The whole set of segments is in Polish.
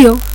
you.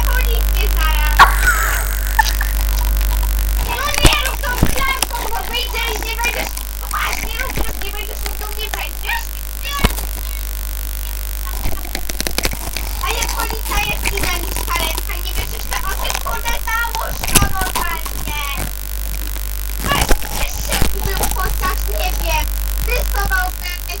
rysowałbyś.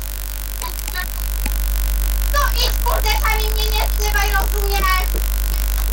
No idź kurde, sami mnie nie zrywaj, rozumiesz?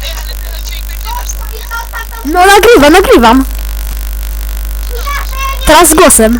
Ej, ale ty dzisiaj nagrywasz. No nagrywa, nagrywam. Teraz głosem.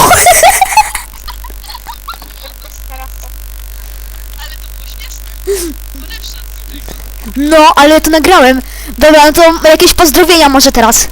No, ale ja to nagrałem. Dobra, no to jakieś pozdrowienia może teraz.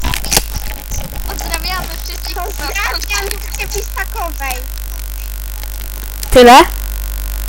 Pozdrawiamy wszystkich. Pozdrawiam Jurkę Pistakowej. Tyle?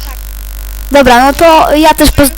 Tak. Dobra, no to ja też poz...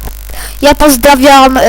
Ja pozdrawiam y,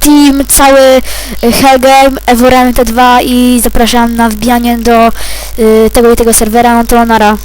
team, cały y, Helgem, Evorem T2 i zapraszam na wbijanie do y, tego i tego serwera, no to nara.